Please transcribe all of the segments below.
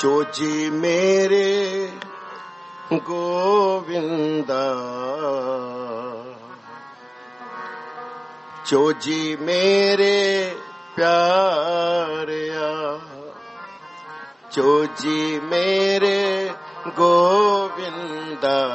ਜੋ ਜੀ ਮੇਰੇ ਗੋਵਿੰਦਾ। ਜੋ ਜੀ ਮੇਰੇ ਪਿਆਰਿਆ। ਜੋ ਜੀ ਮੇਰੇ ਗੋਵਿੰਦਾ।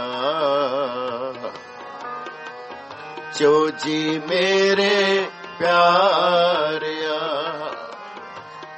ਜੋ ਜੀ ਮੇਰੇ ਪਿਆਰਿਆ।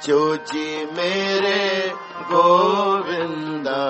ਜੋ ਜੀ ਮੇਰੇ ਗੋਵਿੰਦਾ।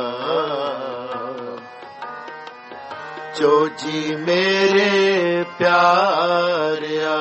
ਜੋ ਜੀ ਮੇਰੇ ਪਿਆਰਿਆ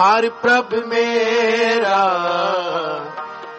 ਹਰ ਪ੍ਰਭ ਮੇਰਾ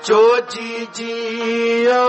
ਜੋ ਜੀ ਜੀਓ।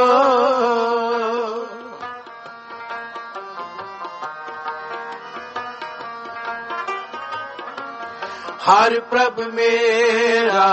ਹਰ ਪ੍ਰਭ ਮੇਰਾ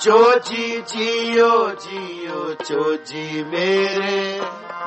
ਚੋਜੀ ਜੀਓ ਜੀਓ ਚੋਜੀ ਮੇਰੇ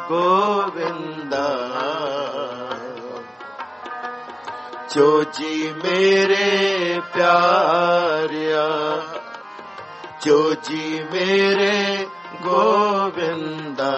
ਗੋਵਿੰਦਾ। ਚੋਜੀ ਮੇਰੇ ਪਿਆਰਿਆ ਚੋਜੀ ਮੇਰੇ ਗੋਵਿੰਦਾ।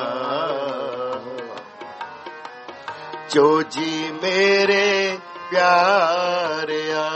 ਚੋਜੀ ਮੇਰੇ ਪਿਆਰਿਆ।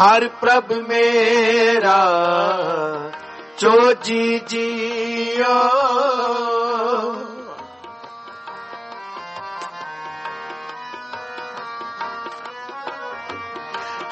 ਹਰ ਪ੍ਰਭ ਮੇਰਾ ਜੋ ਜੀ ਜੀਓ।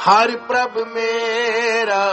ਹਰ ਪ੍ਰਭ ਮੇਰਾ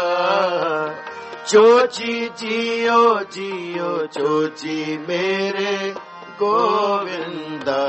ਜੋ ਜੀ ਜੀਓ ਜੀਓ ਜੋ ਜੀ ਮੇਰੇ ਗੋਵਿੰਦਾ।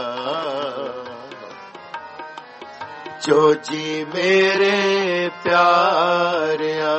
ਜੋ ਜੀ ਮੇਰੇ ਪਿਆਰਿਆ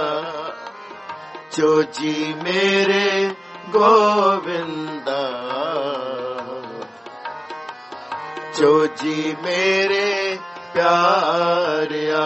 ਜੋ ਜੀ ਮੇਰੇ ਗੋਵਿੰਦਾ ਜੋ ਜੀ ਮੇਰੇ ਪਿਆਰਿਆ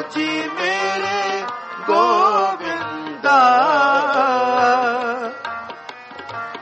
ਜੋ ਜੀ ਮੇਰੇ ਗੋਵਿੰਦਾ।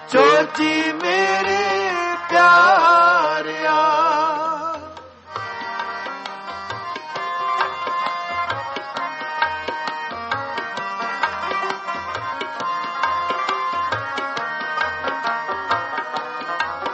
ਜੋ ਜੀ ਮੇਰੇ ਪਿਆਰਿਆ।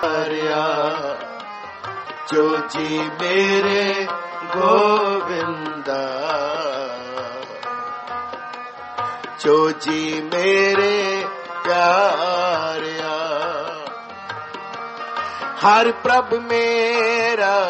ਪਿਆਰਿਆ ਜੋ ਜੀ ਮੇਰੇ ਗੋਵਿੰਦਾ। ਜੋ ਜੀ ਮੇਰੇ ਪਿਆਰਿਆ। ਹਰ ਪ੍ਰਭ ਮੇਰਾ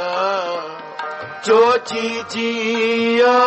ਜੋ ਜੀ ਜੀਓ।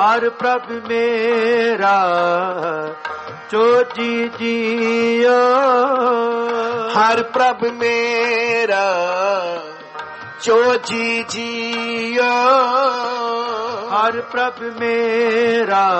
ਹਰ ਪ੍ਰਭ ਮੇਰਾ ਜੋ ਜੀ ਜੀਓ। ਹਰ ਪ੍ਰਭ ਮੇਰਾ ਜੋ ਜੀ ਜੀਓ। ਹਰ ਪ੍ਰਭ ਮੇਰਾ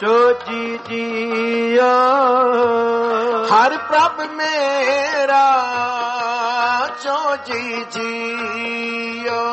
ਜੋ ਜੀ ਜੀਓ। ਹਰ ਪ੍ਰਭ ਮੇਰਾ ਜੋ ਜੀ ਜੀਓ।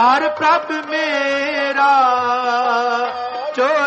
ਹਰ ਪ੍ਰਭ ਮੇਰਾ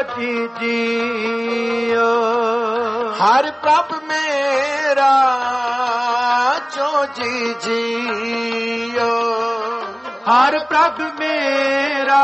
ਜੋ ਜੀ ਜੀਓ। ਹਰ ਪ੍ਰਭ ਮੇਰਾ ਚੋ ਜੀ ਜੀਓ। ਹਰ ਪ੍ਰਭ ਮੇਰਾ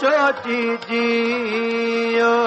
ਚੋ ਜੀ ਜੀਓ।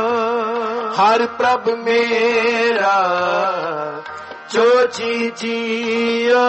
ਹਰ ਪ੍ਰਭ ਮੇਰਾ ਚੋ ਜੀ ਜੀਓ।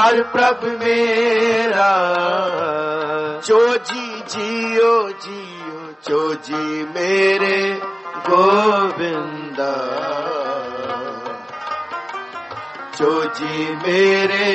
दयाल प्रभ मेरा जो जी जियो जियो जो जी मेरे गोविंदा जो जी मेरे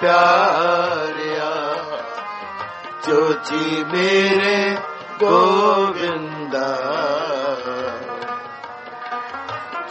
प्यारिया जो जी मेरे गोविंदा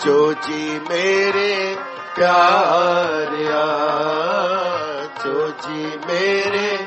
जो जी मेरे प्यारिया ਜੋ ਜੀ ਮੇਰੇ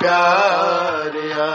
ਪਿਆਰਿਆ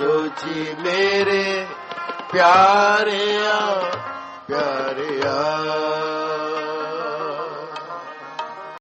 ਜੋ ਜੀ ਮੇਰੇ ਪਿਆਰਿਆ ਪਿਆਰਿਆ।